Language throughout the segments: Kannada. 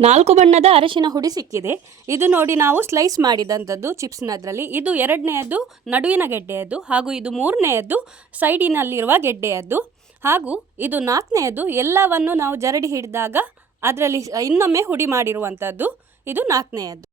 ನಾಲ್ಕು ಬಣ್ಣದ ಅರಿಶಿನ ಹುಡಿ ಸಿಕ್ಕಿದೆ. ಇದು ನೋಡಿ ನಾವು ಸ್ಲೈಸ್ ಮಾಡಿದಂಥದ್ದು ಚಿಪ್ಸ್ನದ್ರಲ್ಲಿ. ಇದು ಎರಡನೆಯದ್ದು ನಡುವಿನ ಗೆಡ್ಡೆಯದ್ದು ಹಾಗೂ ಇದು ಮೂರನೆಯದ್ದು ಸೈಡಿನಲ್ಲಿರುವ ಗೆಡ್ಡೆಯದ್ದು. ಹಾಗೂ ಇದು ನಾಲ್ಕನೆಯದು ಎಲ್ಲವನ್ನು ನಾವು ಜರಡಿ ಹಿಡಿದಾಗ ಅದರಲ್ಲಿ ಇನ್ನೊಮ್ಮೆ ಹುಡಿ ಮಾಡಿರುವಂಥದ್ದು ಇದು ನಾಲ್ಕನೆಯದ್ದು.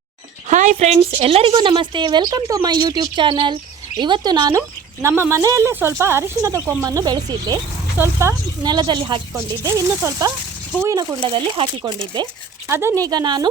ಹಾಯ್ ಫ್ರೆಂಡ್ಸ್ ಎಲ್ಲರಿಗೂ ನಮಸ್ತೆ. Welcome to my YouTube channel ಇವತ್ತು ನಾನು ನಮ್ಮ ಮನೆಯಲ್ಲೇ ಸ್ವಲ್ಪ ಅರಿಶಿನದ ಕೊಂಬನ್ನು ಬೆಳೆಸಿದ್ದೆ. ಸ್ವಲ್ಪ ನೆಲದಲ್ಲಿ ಹಾಕಿಕೊಂಡಿದ್ದೆ. ಇನ್ನು ಸ್ವಲ್ಪ ಹೂವಿನ ಕುಂಡದಲ್ಲಿ ಹಾಕಿಕೊಂಡಿದ್ದೆ. ಅದನ್ನೀಗ ನಾನು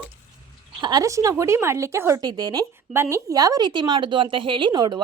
ಅರಶಿನ ಹುಡಿ ಮಾಡಲಿಕ್ಕೆ ಹೊರಟಿದ್ದೇನೆ. ಬನ್ನಿ, ಯಾವ ರೀತಿ ಮಾಡೋದು ಅಂತ ಹೇಳಿ ನೋಡುವ.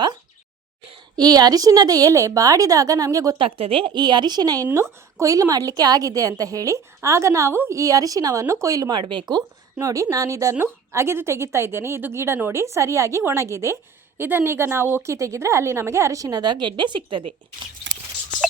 ಈ ಅರಿಶಿಣದ ಎಲೆ ಬಾಡಿದಾಗ ನಮಗೆ ಗೊತ್ತಾಗ್ತದೆ. ಈ ಅರಿಶಿನ ಇನ್ನು ಕೊಯ್ಲು ಮಾಡಲಿಕ್ಕೆ ಆಗಿದೆ ಅಂತ ಹೇಳಿ. ಆಗ ನಾವು ಈ ಅರಿಶಿನವನ್ನು ಕೊಯ್ಲು ಮಾಡಬೇಕು. ನೋಡಿ ನಾನು ಇದನ್ನು ಅಗೆದು ತೆಗಿತಾ ಇದ್ದೇನೆ. ಇದು ಗಿಡ ನೋಡಿ, ಸರಿಯಾಗಿ ಒಣಗಿದೆ. ಇದನ್ನೀಗ ನಾವು ಒಕ್ಕಿ ತೆಗೆದರೆ ಅಲ್ಲಿ ನಮಗೆ ಅರಿಶಿನದ ಗೆಡ್ಡೆ ಸಿಗ್ತದೆ.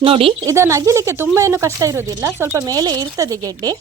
ನೋಡಿ ಇದನ್ನು ಅಗಿಲಿಕ್ಕೆ ತುಂಬ ಏನು ಕಷ್ಟ ಇರೋದಿಲ್ಲ ಸ್ವಲ್ಪ ಮೇಲೆ ಇರ್ತದೆ ಗೆಡ್ಡೆ.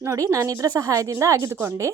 ನೋಡಿ, ನಾನು ಇದರ ಸಹಾಯದಿಂದ ಅಗಿದುಕೊಂಡೆ.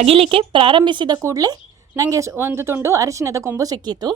ಅಗಿಲಿಕ್ಕೆ ಪ್ರಾರಂಭಿಸಿದ ಕೂಡಲೇ ನನಗೆ ಒಂದು ತುಂಡು ಅರಿಶಿನದ ಕೊಂಬು ಸಿಕ್ಕಿತು.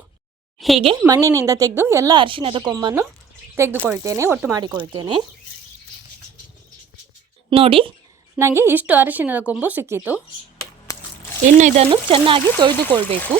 ಹೀಗೆ ಮಣ್ಣಿನಿಂದ ತೆಗೆದು ಎಲ್ಲ ಅರಿಶಿಣದ ಕೊಂಬನ್ನು ತೆಗೆದುಕೊಳ್ತೇನೆ, ಒಟ್ಟು ಮಾಡಿಕೊಳ್ತೇನೆ. ನೋಡಿ ನನಗೆ ಇಷ್ಟು ಅರಿಶಿಣದ ಕೊಂಬು ಸಿಕ್ಕಿತು. ಇನ್ನು ಇದನ್ನು ಚೆನ್ನಾಗಿ ತೊಳೆದುಕೊಳ್ಬೇಕು.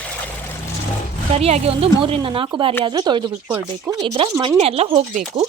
ಸರಿಯಾಗಿ ಒಂದು ಮೂರರಿಂದ ನಾಲ್ಕು ಬಾರಿ ಆದರೂ ತೊಳೆದುಕೊಳ್ಬೇಕು ಇದರ ಮಣ್ಣೆಲ್ಲ ಹೋಗಬೇಕು.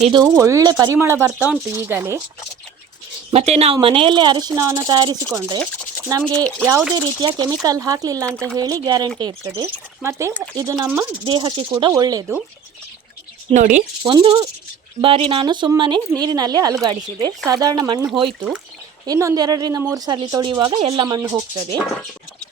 ಇದು ಒಳ್ಳೆ ಪರಿಮಳ ಬರ್ತಾ ಉಂಟು ಈಗಲೇ. ಮತ್ತು ನಾವು ಮನೆಯಲ್ಲೇ ಅರಿಶಿನವನ್ನು ತಯಾರಿಸಿಕೊಂಡ್ರೆ ನಮಗೆ ಯಾವುದೇ ರೀತಿಯ ಕೆಮಿಕಲ್ ಹಾಕಲಿಲ್ಲ ಅಂತ ಹೇಳಿ ಗ್ಯಾರಂಟಿ ಇರ್ತದೆ. ಮತ್ತು ಇದು ನಮ್ಮ ದೇಹಕ್ಕೆ ಕೂಡ ಒಳ್ಳೆಯದು. ನೋಡಿ, ಒಂದು ಬಾರಿ ನಾನು ಸುಮ್ಮನೆ ನೀರಿನಲ್ಲಿ ಅಲುಗಾಡಿಸಿದೆ. ಸಾಧಾರಣ ಮಣ್ಣು ಹೋಯಿತು. ಇನ್ನೊಂದು ಎರಡರಿಂದ ಮೂರು ಸಲ ತೊಳೆಯುವಾಗ ಎಲ್ಲ ಮಣ್ಣು ಹೋಗ್ತದೆ.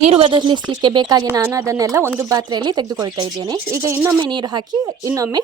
ನೀರು ಬದಲಿಸಲಿಕ್ಕೆ ಬೇಕಾಗಿ ನಾನು ಅದನ್ನೆಲ್ಲ ಒಂದು ಪಾತ್ರೆಯಲ್ಲಿ ತೆಗೆದುಕೊಳ್ತಾ ಇದ್ದೇನೆ. ಈಗ ಇನ್ನೊಮ್ಮೆ ನೀರು ಹಾಕಿ ಇನ್ನೊಮ್ಮೆ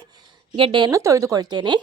ಗೆಡ್ಡೆಯನ್ನು ತೊಳೆದುಕೊಳ್ತೇನೆ.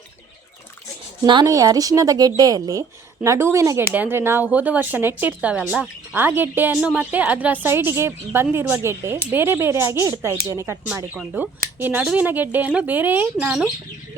ನಾನು ಈ ಅರಿಶಿಣದ ಗೆಡ್ಡೆಯಲ್ಲಿ ನಡುವಿನ ಗೆಡ್ಡೆ, ಅಂದರೆ ನಾವು ಹೋದ ವರ್ಷ ನೆಟ್ಟಿರ್ತಾವಲ್ಲ, ಆ ಗೆಡ್ಡೆಯನ್ನು ಮತ್ತು ಅದರ ಸೈಡಿಗೆ ಬಂದಿರುವ ಗೆಡ್ಡೆ ಬೇರೆ ಬೇರೆಯಾಗಿ ಇಡ್ತಾ ಇದ್ದೇನೆ ಕಟ್ ಮಾಡಿಕೊಂಡು. ಈ ನಡುವಿನ ಗೆಡ್ಡೆಯನ್ನು ಬೇರೆಯೇ ನಾನು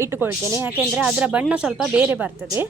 ಇಟ್ಟುಕೊಳ್ತೇನೆ, ಯಾಕೆಂದರೆ ಅದರ ಬಣ್ಣ ಸ್ವಲ್ಪ ಬೇರೆ ಬರ್ತದೆ.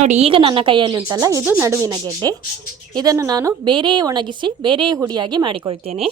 ನೋಡಿ, ಈಗ ನನ್ನ ಕೈಯಲ್ಲಿ ಉಂಟಲ್ಲ, ಇದು ನಡುವಿನ ಗೆಡ್ಡೆ. ಇದನ್ನು ನಾನು ಬೇರೆ ಒಣಗಿಸಿ, ಬೇರೆ ಹುಡಿಯಾಗಿ ಮಾಡಿಕೊಳ್ತೇನೆ.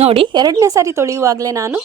ನೋಡಿ, ಎರಡನೇ ಸಾರಿ ತೊಳೆಯುವಾಗಲೇ ನಾನು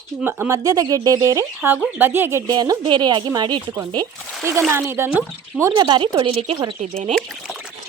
ಮಧ್ಯದ ಗೆಡ್ಡೆ ಬೇರೆ ಹಾಗೂ ಬದಿಯ ಗೆಡ್ಡೆಯನ್ನು ಬೇರೆಯಾಗಿ ಮಾಡಿ ಇಟ್ಟುಕೊಂಡೆ. ಈಗ ನಾನು ಇದನ್ನು ಮೂರನೇ ಬಾರಿ ತೊಳಿಲಿಕ್ಕೆ ಹೊರಟಿದ್ದೇನೆ.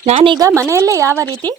ನಾನೀಗ ಮನೆಯಲ್ಲೇ ಯಾವ ರೀತಿ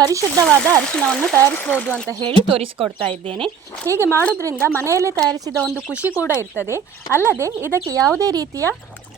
ಪರಿಶುದ್ಧವಾದ ಅರಿಶಿಣವನ್ನು ತಯಾರಿಸ್ಬೋದು ಅಂತ ಹೇಳಿ ತೋರಿಸಿಕೊಡ್ತಾ ಇದ್ದೇನೆ. ಹೀಗೆ ಮಾಡೋದ್ರಿಂದ ಮನೆಯಲ್ಲೇ ತಯಾರಿಸಿದ ಒಂದು ಖುಷಿ ಕೂಡ ಇರ್ತದೆ. ಅಲ್ಲದೆ, ಇದಕ್ಕೆ ಯಾವುದೇ ರೀತಿಯ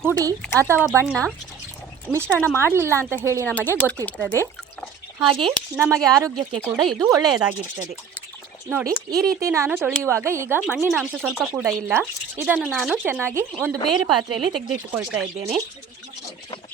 ಹುಡಿ ಅಥವಾ ಬಣ್ಣ ಮಿಶ್ರಣ ಮಾಡಲಿಲ್ಲ ಅಂತ ಹೇಳಿ ನಮಗೆ ಗೊತ್ತಿರ್ತದೆ. ಹಾಗೆ ನಮಗೆ ಆರೋಗ್ಯಕ್ಕೆ ಕೂಡ ಇದು ಒಳ್ಳೆಯದಾಗಿರ್ತದೆ. ನೋಡಿ, ಈ ರೀತಿ ನಾನು ತೊಳೆಯುವಾಗ ಈಗ ಮಣ್ಣಿನ ಅಂಶ ಸ್ವಲ್ಪ ಕೂಡ ಇಲ್ಲ. ಇದನ್ನು ನಾನು ಚೆನ್ನಾಗಿ ಒಂದು ಬೇರೆ ಪಾತ್ರೆಯಲ್ಲಿ ತೆಗೆದಿಟ್ಟುಕೊಳ್ತಾ ಇದ್ದೇನೆ.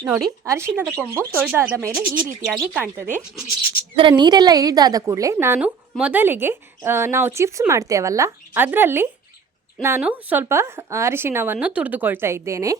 ನೋಡಿ, ಅರಿಶಿಣದ ಕೊಂಬು ತೊಳೆದಾದ ಮೇಲೆ ಈ ರೀತಿಯಾಗಿ ಕಾಣ್ತದೆ. ಅದರ ನೀರೆಲ್ಲ ಇಳಿದಾದ ಕೂಡಲೇ ನಾನು ಮೊದಲಿಗೆ ನಾವು ಚಿಪ್ಸ್ ಮಾಡ್ತೇವಲ್ಲ, ಅದರಲ್ಲಿ ನಾನು ಸ್ವಲ್ಪ ಅರಿಶಿಣವನ್ನು ತುರಿದುಕೊಳ್ತಾ ಇದ್ದೇನೆ.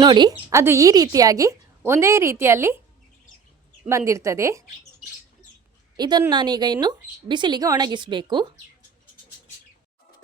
ನೋಡಿ, ಅದು ಈ ರೀತಿಯಾಗಿ ಒಂದೇ ರೀತಿಯಲ್ಲಿ ಬಂದಿರ್ತದೆ. ಇದನ್ನು ನಾನೀಗ ಇನ್ನು ಬಿಸಿಲಿಗೆ ಒಣಗಿಸಬೇಕು.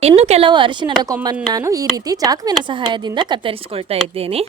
ಇನ್ನು ಕೆಲವು ಅರಿಶಿಣದ ಕೊಂಬನ್ನು ನಾನು ಈ ರೀತಿ ಚಾಕುವಿನ ಸಹಾಯದಿಂದ ಕತ್ತರಿಸಿಕೊಳ್ತಾ ಇದ್ದೇನೆ.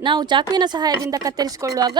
ನಾವು ಚಾಕುವಿನ ಸಹಾಯದಿಂದ ಕತ್ತರಿಸಿಕೊಳ್ಳುವಾಗ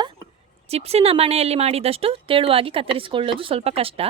ಚಿಪ್ಸಿನ ಮಣೆಯಲ್ಲಿ ಮಾಡಿದಷ್ಟು ತೆಳುವಾಗಿ ಕತ್ತರಿಸಿಕೊಳ್ಳೋದು ಸ್ವಲ್ಪ ಕಷ್ಟ.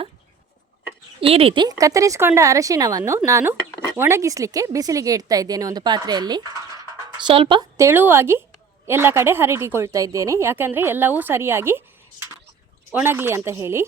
ಈ ರೀತಿ ಕತ್ತರಿಸಿಕೊಂಡ ಅರಶಿನವನ್ನು ನಾನು ಒಣಗಿಸಲಿಕ್ಕೆ ಬಿಸಿಲಿಗೆ ಇಡ್ತಾ ಇದ್ದೇನೆ ಒಂದು ಪಾತ್ರೆಯಲ್ಲಿ. ಸ್ವಲ್ಪ ತೆಳುವಾಗಿ ಎಲ್ಲ ಕಡೆ ಹರಡಿಕೊಳ್ತಾ ಇದ್ದೇನೆ. ಯಾಕಂದರೆ ಎಲ್ಲವೂ ಸರಿಯಾಗಿ ಒಣಗಲಿ ಅಂತ ಹೇಳಿ.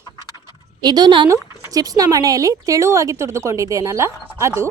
ಇದು ನಾನು ಚಿಪ್ಸ್ನ ಮಣೆಯಲ್ಲಿ ತೆಳುವಾಗಿ ತುರಿದುಕೊಂಡಿದ್ದೇನಲ್ಲ, ಅದು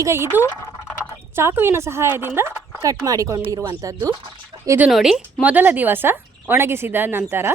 ಈಗ ಇದು ಚಾಕುವಿನ ಸಹಾಯದಿಂದ ಕಟ್ ಮಾಡಿಕೊಂಡಿರುವಂಥದ್ದು. ಇದು ನೋಡಿ, ಮೊದಲ ದಿವಸ ಒಣಗಿಸಿದ ನಂತರ,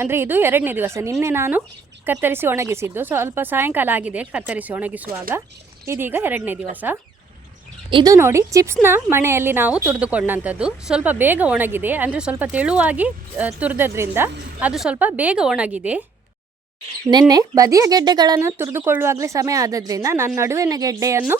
ಅಂದರೆ ಇದು ಎರಡನೇ ದಿವಸ, ನಿನ್ನೆ ನಾನು ಕತ್ತರಿಸಿ ಒಣಗಿಸಿದ್ದು. ಸ್ವಲ್ಪ ಸಾಯಂಕಾಲ ಆಗಿದೆ ಕತ್ತರಿಸಿ ಒಣಗಿಸುವಾಗ, ಇದೀಗ ಎರಡನೇ ದಿವಸ. ಇದು ನೋಡಿ ಚಿಪ್ಸ್ನ ಮಣೆಯಲ್ಲಿ ನಾವು ತುರಿದುಕೊಂಡಂಥದ್ದು. ಸ್ವಲ್ಪ ಬೇಗ ಒಣಗಿದೆ. ಅಂದರೆ ಸ್ವಲ್ಪ ತೆಳುವಾಗಿ ತುರಿದ್ರಿಂದ ಅದು ಸ್ವಲ್ಪ ಬೇಗ ಒಣಗಿದೆ. ನಿನ್ನೆ ಬದಿಯ ಗೆಡ್ಡೆಗಳನ್ನು ತುರಿದುಕೊಳ್ಳುವಾಗಲೇ ಸಮಯ ಆದದ್ರಿಂದ ನಾನು ನಡುವಿನ ಗೆಡ್ಡೆಯನ್ನು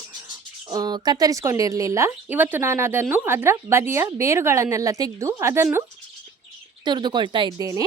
ಕತ್ತರಿಸ್ಕೊಂಡಿರಲಿಲ್ಲ. ಇವತ್ತು ನಾನು ಅದನ್ನು ಅದರ ಬದಿಯ ಬೇರುಗಳನ್ನೆಲ್ಲ ತೆಗೆದು ಅದನ್ನು ತುರಿದುಕೊಳ್ತಾ ಇದ್ದೇನೆ.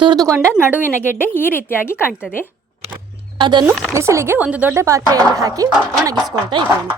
ತುರಿದುಕೊಂಡ ನಡುವಿನ ಗೆಡ್ಡೆ ಈ ರೀತಿಯಾಗಿ ಕಾಣ್ತದೆ. ಅದನ್ನು ಬಿಸಿಲಿಗೆ ಒಂದು ದೊಡ್ಡ ಪಾತ್ರೆಯಲ್ಲಿ ಹಾಕಿ ಒಣಗಿಸ್ಕೊಳ್ತಾ ಇದ್ದೇನೆ.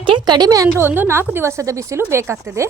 ಇದಕ್ಕೆ ಕಡಿಮೆ ಅಂದರೂ ಒಂದು ನಾಲ್ಕು ದಿವಸದ ಬಿಸಿಲು ಬೇಕಾಗ್ತದೆ.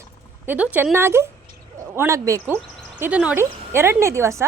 ಇದು ಚೆನ್ನಾಗಿ ಒಣಗಬೇಕು. ಇದು ನೋಡಿ ಎರಡನೇ ದಿವಸ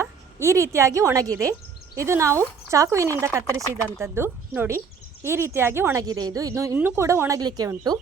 ಈ ರೀತಿಯಾಗಿ ಒಣಗಿದೆ. ಇದು ನಾವು ಚಾಕುವಿನಿಂದ ಕತ್ತರಿಸಿದಂಥದ್ದು ನೋಡಿ, ಈ ರೀತಿಯಾಗಿ ಒಣಗಿದೆ ಇದು. ಇದು ಇನ್ನೂ ಕೂಡ ಒಣಗಲಿಕ್ಕೆ ಉಂಟು.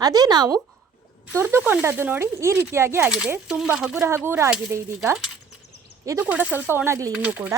ಅದೇ ನಾವು ತುರಿದುಕೊಂಡದ್ದು ನೋಡಿ ಈ ರೀತಿಯಾಗಿ ಆಗಿದೆ. ತುಂಬ ಹಗುರ ಹಗುರ ಆಗಿದೆ ಇದೀಗ. ಇದು ಕೂಡ ಸ್ವಲ್ಪ ಒಣಗಲಿ ಇನ್ನೂ ಕೂಡ.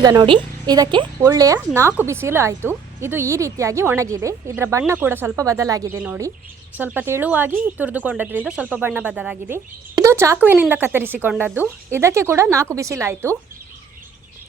ಈಗ ನೋಡಿ, ಇದಕ್ಕೆ ಒಳ್ಳೆಯ ನಾಲ್ಕು ಬಿಸಿಲು ಆಯಿತು. ಇದು ಈ ರೀತಿಯಾಗಿ ಒಣಗಿದೆ. ಇದರ ಬಣ್ಣ ಕೂಡ ಸ್ವಲ್ಪ ಬದಲಾಗಿದೆ ನೋಡಿ. ಸ್ವಲ್ಪ ತೆಳುವಾಗಿ ತುರಿದುಕೊಂಡದ್ರಿಂದ ಸ್ವಲ್ಪ ಬಣ್ಣ ಬದಲಾಗಿದೆ. ಇದು ಚಾಕುವಿನಿಂದ ಕತ್ತರಿಸಿಕೊಂಡದ್ದು. ಇದಕ್ಕೆ ಕೂಡ ನಾಲ್ಕು ಬಿಸಿಲಾಯಿತು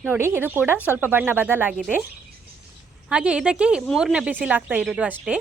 ನೋಡಿ, ಇದು ಕೂಡ ಸ್ವಲ್ಪ ಬಣ್ಣ ಬದಲಾಗಿದೆ. ಹಾಗೆ ಇದಕ್ಕೆ ಮೂರನೇ ಬಿಸಿಲಾಗ್ತಾ ಇರೋದು ಅಷ್ಟೇ.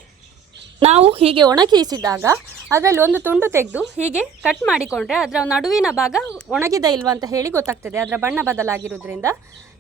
ನಾವು ಹೀಗೆ ಒಣಗಿಸಿದಾಗ ಅದರಲ್ಲಿ ಒಂದು ತುಂಡು ತೆಗೆದು ಹೀಗೆ ಕಟ್ ಮಾಡಿಕೊಂಡ್ರೆ ಅದರ ನಡುವಿನ ಭಾಗ ಒಣಗಿದ ಇಲ್ವಾ ಅಂತ ಹೇಳಿ ಗೊತ್ತಾಗ್ತದೆ. ಅದರ ಬಣ್ಣ ಬದಲಾಗಿರೋದ್ರಿಂದ.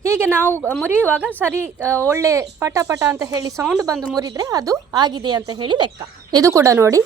ಹೀಗೆ ನಾವು ಮುರಿಯುವಾಗ ಸರಿ ಒಳ್ಳೆ ಪಟ ಪಟ ಅಂತ ಹೇಳಿ ಸೌಂಡ್ ಬಂದು ಮುರಿದ್ರೆ ಅದು ಆಗಿದೆ ಅಂತ ಹೇಳಿ ಲೆಕ್ಕ. ಇದು ಕೂಡ ನೋಡಿ.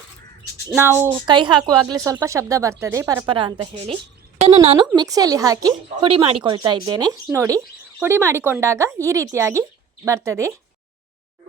ನಾವು ಕೈ ಹಾಕುವಾಗಲೇ ಸ್ವಲ್ಪ ಶಬ್ದ ಬರ್ತದೆ, ಪರಪರ ಅಂತ ಹೇಳಿ. ಇದನ್ನು ನಾನು ಮಿಕ್ಸಿಯಲ್ಲಿ ಹಾಕಿ ಹುಡಿ ಮಾಡಿಕೊಳ್ತಾ ಇದ್ದೇನೆ. ನೋಡಿ ಹುಡಿ ಮಾಡಿಕೊಂಡಾಗ ಈ ರೀತಿಯಾಗಿ ಬರ್ತದೆ.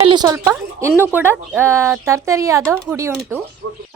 ಅಲ್ಲಿ ಸ್ವಲ್ಪ ಇನ್ನೂ ಕೂಡ ತರ್ತರಿಯಾದ ಹುಡಿ ಉಂಟು.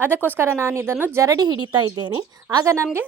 ಅದಕ್ಕೋಸ್ಕರ ನಾನು ಇದನ್ನು ಜರಡಿ ಹಿಡಿತಾ ಇದ್ದೇನೆ. ಆಗ ನಮಗೆ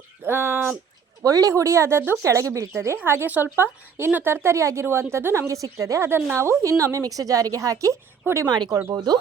ಒಳ್ಳೆ ಹುಡಿ ಆದದ್ದು ಕೆಳಗೆ ಬೀಳ್ತದೆ. ಹಾಗೆ ಸ್ವಲ್ಪ ಇನ್ನು ತರ್ತರಿಯಾಗಿರುವಂಥದ್ದು ನಮಗೆ ಸಿಗ್ತದೆ. ಅದನ್ನು ನಾವು ಇನ್ನೊಮ್ಮೆ ಮಿಕ್ಸಿ ಜಾರಿಗೆ ಹಾಕಿ ಹುಡಿ ಮಾಡಿಕೊಳ್ಬೋದು.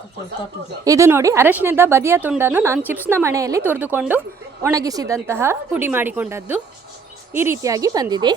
ಇದು ನೋಡಿ ಅರಶಿನದ ಬದಿಯ ತುಂಡನ್ನು ನಾನು ಚಿಪ್ಸ್ನ ಮಣೆಯಲ್ಲಿ ತುರಿದುಕೊಂಡು ಒಣಗಿಸಿದಂತಹ ಹುಡಿ ಮಾಡಿಕೊಂಡದ್ದು ಈ ರೀತಿಯಾಗಿ ಬಂದಿದೆ.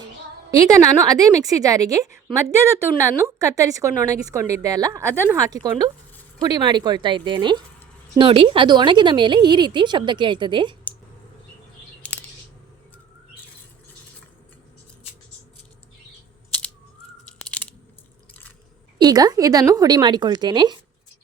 ಈಗ ನಾನು ಅದೇ ಮಿಕ್ಸಿ ಜಾರಿಗೆ ಮಧ್ಯದ ತುಂಡನ್ನು ಕತ್ತರಿಸಿಕೊಂಡು ಒಣಗಿಸಿಕೊಂಡಿದ್ದೆ ಅಲ್ಲ, ಅದನ್ನು ಹಾಕಿಕೊಂಡು ಪುಡಿ ಮಾಡಿಕೊಳ್ತಾ ಇದ್ದೇನೆ. ನೋಡಿ, ಅದು ಒಣಗಿದ ಮೇಲೆ ಈ ರೀತಿ ಶಬ್ದ ಕೇಳ್ತದೆ. ಈಗ ಇದನ್ನು ಹುಡಿ ಮಾಡಿಕೊಳ್ತೇನೆ.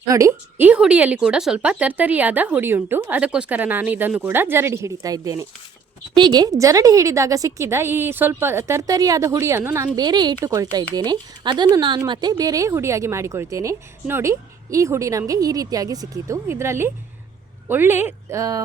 ನೋಡಿ, ಈ ಹುಡಿಯಲ್ಲಿ ಕೂಡ ಸ್ವಲ್ಪ ತರ್ತರಿಯಾದ ಹುಡಿ ಉಂಟು. ಅದಕ್ಕೋಸ್ಕರ ನಾನು ಇದನ್ನು ಕೂಡ ಜರಡಿ ಹಿಡಿತಾ ಇದ್ದೇನೆ. ಹೀಗೆ ಜರಡಿ ಹಿಡಿದಾಗ ಸಿಕ್ಕಿದ ಈ ಸ್ವಲ್ಪ ತರ್ತರಿಯಾದ ಹುಡಿಯನ್ನು ನಾನು ಬೇರೆ ಇಟ್ಟುಕೊಳ್ತಾ ಇದ್ದೇನೆ. ಅದನ್ನು ನಾನು ಮತ್ತೆ ಬೇರೆ ಹುಡಿಯಾಗಿ ಮಾಡಿಕೊಳ್ತೇನೆ. ನೋಡಿ, ಈ ಹುಡಿ ನಮಗೆ ಈ ರೀತಿಯಾಗಿ ಸಿಕ್ಕಿತು. ಇದರಲ್ಲಿ ಒಳ್ಳೆ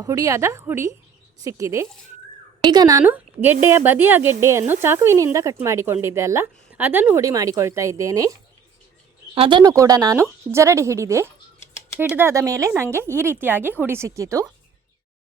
ಹುಡಿಯಾದ ಹುಡಿ ಸಿಕ್ಕಿದೆ. ಈಗ ನಾನು ಗೆಡ್ಡೆಯ ಬದಿಯ ಗೆಡ್ಡೆಯನ್ನು ಚಾಕುವಿನಿಂದ ಕಟ್ ಮಾಡಿಕೊಂಡಿದ್ದೆ ಅಲ್ಲ, ಅದನ್ನು ಹುಡಿ ಮಾಡಿಕೊಳ್ತಾ ಇದ್ದೇನೆ. ಅದನ್ನು ಕೂಡ ನಾನು ಜರಡಿ ಹಿಡಿದೆ. ಹಿಡಿದಾದ ಮೇಲೆ ನನಗೆ ಈ ರೀತಿಯಾಗಿ ಹುಡಿ ಸಿಕ್ಕಿತು.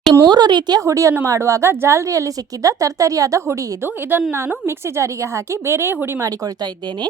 ಈ ಮೂರು ರೀತಿಯ ಹುಡಿಯನ್ನು ಮಾಡುವಾಗ ಜಾಲರಿಯಲ್ಲಿ ಸಿಕ್ಕಿದ್ದ ತರ್ತರಿಯಾದ ಹುಡಿ ಇದು. ಇದನ್ನು ನಾನು ಮಿಕ್ಸಿ ಜಾರಿಗೆ ಹಾಕಿ ಬೇರೆ ಹುಡಿ ಮಾಡಿಕೊಳ್ತಾ ಇದ್ದೇನೆ.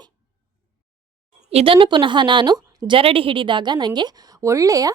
ಇದನ್ನು ಪುನಃ ನಾನು ಜರಡಿ ಹಿಡಿದಾಗ ನನಗೆ ಒಳ್ಳೆಯ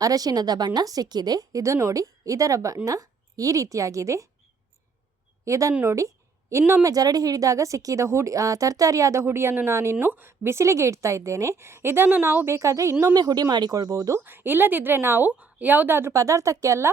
ಅರಶಿನದ ಬಣ್ಣ ಸಿಕ್ಕಿದೆ. ಇದು ನೋಡಿ, ಇದರ ಬಣ್ಣ ಈ ರೀತಿಯಾಗಿದೆ. ಇದನ್ನು ನೋಡಿ, ಇನ್ನೊಮ್ಮೆ ಜರಡಿ ಹಿಡಿದಾಗ ಸಿಕ್ಕಿದ ಹುಡಿ ತರ್ತರಿಯಾದ ಹುಡಿಯನ್ನು ನಾನಿನ್ನು ಬಿಸಿಲಿಗೆ ಇಡ್ತಾ ಇದ್ದೇನೆ. ಇದನ್ನು ನಾವು ಬೇಕಾದರೆ ಇನ್ನೊಮ್ಮೆ ಹುಡಿ ಮಾಡಿಕೊಳ್ಬೋದು. ಇಲ್ಲದಿದ್ದರೆ ನಾವು ಯಾವುದಾದ್ರೂ ಪದಾರ್ಥಕ್ಕೆಲ್ಲ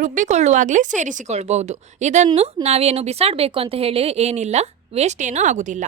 ರುಬ್ಬಿಕೊಳ್ಳುವಾಗಲೇ ಸೇರಿಸಿಕೊಳ್ಳಬಹುದು ಇದನ್ನು ನಾವೇನು ಬಿಸಾಡಬೇಕು ಅಂತ ಹೇಳಿ ಏನಿಲ್ಲ ವೇಸ್ಟ್ ಏನೂ ಆಗುವುದಿಲ್ಲ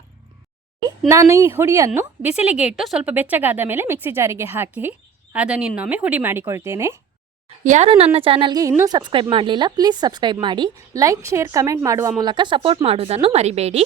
ನಾನು ಈ ಹುಡಿಯನ್ನು ಬಿಸಿಲಿಗೆ ಇಟ್ಟು ಸ್ವಲ್ಪ ಬೆಚ್ಚಗಾದ ಮೇಲೆ ಮಿಕ್ಸಿ ಜಾರಿಗೆ ಹಾಕಿ ಅದನ್ನು ಇನ್ನೊಮ್ಮೆ ಹುಡಿ ಮಾಡಿಕೊಳ್ತೇನೆ. ಯಾರು ನನ್ನ ಚಾನಲ್ಗೆ ಇನ್ನೂ ಸಬ್ಸ್ಕ್ರೈಬ್ ಮಾಡಲಿಲ್ಲ ಪ್ಲೀಸ್ ಸಬ್ಸ್ಕ್ರೈಬ್ ಮಾಡಿ. ಲೈಕ್ ಶೇರ್ ಕಮೆಂಟ್ ಮಾಡುವ ಮೂಲಕ ಸಪೋರ್ಟ್ ಮಾಡುವುದನ್ನು ಮರಿಬೇಡಿ.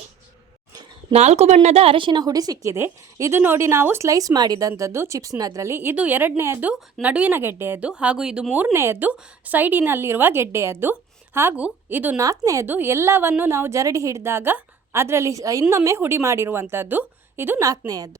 ನಾಲ್ಕು ಬಣ್ಣದ ಅರಶಿನ ಹುಡಿ ಸಿಕ್ಕಿದೆ. ಇದು ನೋಡಿ ನಾವು ಸ್ಲೈಸ್ ಮಾಡಿದಂಥದ್ದು ಚಿಪ್ಸ್ನದ್ರಲ್ಲಿ ಇದು ಎರಡನೆಯದ್ದು ನಡುವಿನ ಗೆಡ್ಡೆಯದ್ದು ಹಾಗೂ ಇದು ಮೂರನೆಯದ್ದು ಸೈಡಿನಲ್ಲಿರುವ ಗೆಡ್ಡೆಯದ್ದು. ಹಾಗೂ ಇದು ನಾಲ್ಕನೆಯದ್ದು ಎಲ್ಲವನ್ನು ನಾವು ಜರಡಿ ಹಿಡಿದಾಗ ಅದರಲ್ಲಿ ಇನ್ನೊಮ್ಮೆ ಹುಡಿ ಮಾಡಿರುವಂಥದ್ದು ಇದು ನಾಲ್ಕನೆಯದ್ದು.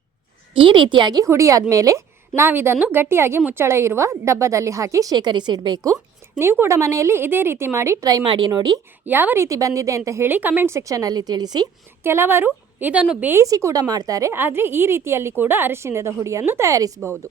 ಈ ರೀತಿಯಾಗಿ ಹುಡಿ ಆದಮೇಲೆ ನಾವಿದನ್ನು ಗಟ್ಟಿಯಾಗಿ ಮುಚ್ಚಳ ಇರುವ ಡಬ್ಬದಲ್ಲಿ ಹಾಕಿ ಶೇಖರಿಸಿಡಬೇಕು. ನೀವು ಕೂಡ ಮನೆಯಲ್ಲಿ ಇದೇ ರೀತಿ ಮಾಡಿ ಟ್ರೈ ಮಾಡಿ ನೋಡಿ. ಯಾವ ರೀತಿ ಬಂದಿದೆ ಅಂತ ಹೇಳಿ ಕಮೆಂಟ್ ಸೆಕ್ಷನಲ್ಲಿ ತಿಳಿಸಿ. ಕೆಲವರು ಇದನ್ನು ಬೇಯಿಸಿ ಕೂಡ ಮಾಡ್ತಾರೆ, ಆದರೆ ಈ ರೀತಿಯಲ್ಲಿ ಕೂಡ ಅರಿಶಿಣದ ಹುಡಿಯನ್ನು ತಯಾರಿಸಬಹುದು.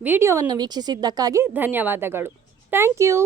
ವಿಡಿಯೋವನ್ನು ವೀಕ್ಷಿಸಿದ್ದಕ್ಕಾಗಿ ಧನ್ಯವಾದಗಳು. Thank you!